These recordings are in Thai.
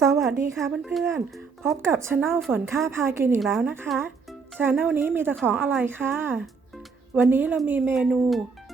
สวัสดีค่ะเพื่อนๆ พบกับช anel ฝนค่าพากินอีกแล้วนะคะช anel นี้มีแต่ของอร่อยค่ะ วันนี้เรามีเมนู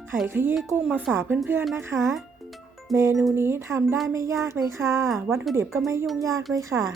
ไข่ขยี้กุ้งมาฝากเพื่อนๆนะคะ เมนูนี้ทำได้ไม่ยากเลยค่ะ วัตถุดิบก็ไม่ยุ่งยากด้วยค่ะ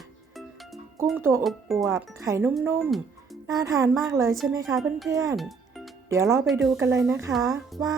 กุ้งตัวอบอวบไข่นุ่มๆ น่าทานมากเลยใช่ไหมคะเพื่อนๆ เดี๋ยวเราไปดูกันเลยนะคะ ว่า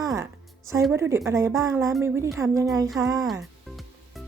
ใช้วัตถุดิบอะไรบ้างและมีวิธีทำยังไงค่ะ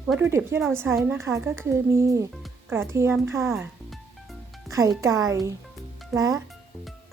วัตถุดิบที่เราใช้นะคะก็คือมีกระเทียมค่ะ ไข่ไก่ และ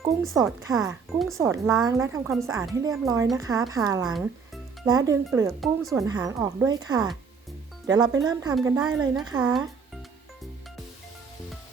กุ้งสดค่ะ กุ้งสดล้างและทำความสะอาดให้เรียบร้อยนะคะผ่าหลัง และดึงเปลือกกุ้งส่วนหางออกด้วยค่ะ เดี๋ยวเราไปเริ่มทำกันได้เลยนะคะ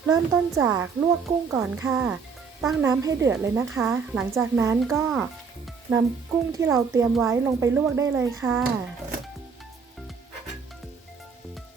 เริ่มต้นจากลวกกุ้งก่อนค่ะ ตั้งน้ำให้เดือดเลยนะคะ หลังจากนั้นก็นำกุ้งที่เราเตรียมไว้ลงไปลวกได้เลยค่ะ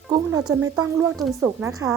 กุ้งเราจะไม่ต้องลวกจนสุกนะคะ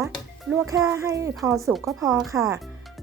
ลวกแค่ให้พอสุกก็พอค่ะ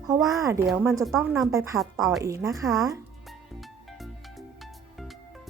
เพราะว่าเดี๋ยวมันจะต้องนำไปผัดต่ออีกนะคะ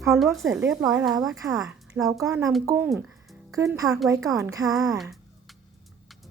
พอลวกเสร็จเรียบร้อยแล้วว่าค่ะ เราก็นำกุ้งขึ้นพักไว้ก่อนค่ะ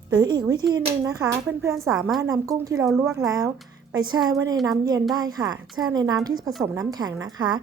หรืออีกวิธีหนึ่งนะคะ เพื่อนๆสามารถนำกุ้งที่เราลวกแล้ว ไปแช่ไว้ในน้ำเย็นได้ค่ะ แช่ในน้ำที่ผสมน้ำแข็งนะคะ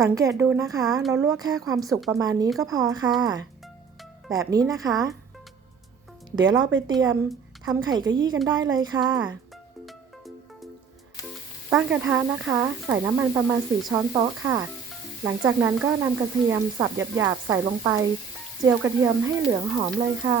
สังเกตดูนะคะ เราลวกแค่ความสุกประมาณนี้ก็พอค่ะ แบบนี้นะคะ เดี๋ยวเราไปเตรียมทำไข่กระยี่กันได้เลยค่ะ ตั้งกระทะนะคะ ใส่น้ำมันประมาณ 4 ช้อนโต๊ะค่ะ หลังจากนั้นก็นำกระเทียมสับหยาบๆใส่ลงไป เจียวกระเทียมให้เหลืองหอมเลยค่ะ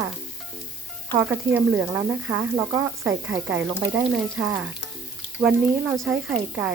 พอกระเทียมเหลืองแล้วนะคะ เราก็ใส่ไข่ไก่ลงไปได้เลยค่ะ วันนี้เราใช้ไข่ไก่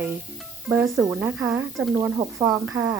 เบอร์ศูนย์นะคะจำนวน 6 ฟองค่ะ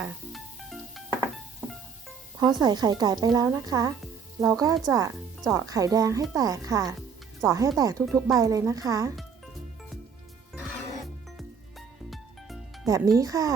พอใส่ไข่ไก่ไปแล้วนะคะ เราก็จะเจาะไข่แดงให้แตกค่ะ เจาะให้แตกทุกๆใบเลยนะคะ แบบนี้ค่ะ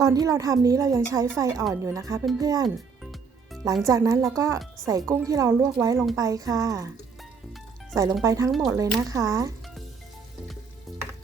ตอนที่เราทำนี้เรายังใช้ไฟอ่อนอยู่นะคะเพื่อนๆ หลังจากนั้นเราก็ใส่กุ้งที่เราลวกไว้ลงไปค่ะ ใส่ลงไปทั้งหมดเลยนะคะ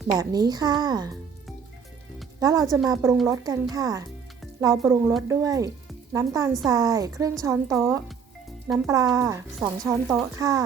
แบบนี้ค่ะ แล้วเราจะมาปรุงรสกันค่ะ เราปรุงรสด้วย น้ำตาลทรายครึ่งช้อนโต๊ะ น้ำปลา 2 ช้อนโต๊ะค่ะ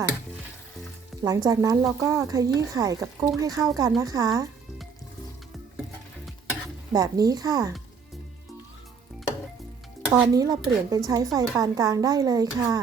หลังจากนั้นเราก็ขยี้ไข่กับกุ้งให้เข้ากันนะคะ แบบนี้ค่ะ ตอนนี้เราเปลี่ยนเป็นใช้ไฟปานกลางได้เลยค่ะ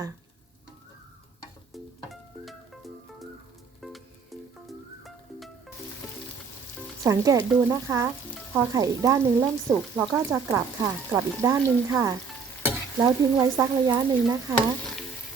สังเกตดูนะคะ พอไข่อีกด้านหนึ่งเริ่มสุกเราก็จะกลับค่ะ กลับอีกด้านหนึ่งค่ะ แล้วทิ้งไว้สักระยะหนึ่งนะคะ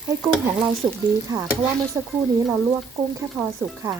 ให้กุ้งของเราสุกดีค่ะ เพราะว่าเมื่อสักครู่นี้เราลวกกุ้งแค่พอสุกค่ะ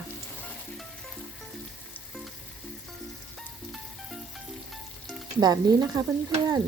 แบบนี้นะคะเพื่อน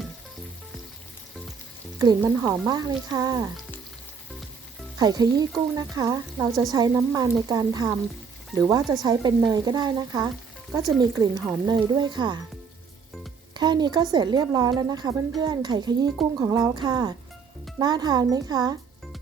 ๆ กลิ่นมันหอมมากเลยค่ะ ไข่ขยี้กุ้งนะคะ เราจะใช้น้ำมันในการทำหรือว่าจะใช้เป็นเนยก็ได้นะคะ ก็จะมีกลิ่นหอมเนยด้วยค่ะ แค่นี้ก็เสร็จเรียบร้อยแล้วนะคะ เพื่อนๆ ไข่ขยี้กุ้งของเราค่ะ น่าทานไหมคะ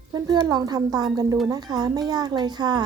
เพื่อนๆ ลองทำตามกันดูนะคะ ไม่ยากเลยค่ะ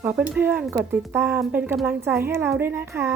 ขอเพื่อนๆ กดติดตามเป็นกำลังใจให้เราด้วยนะคะ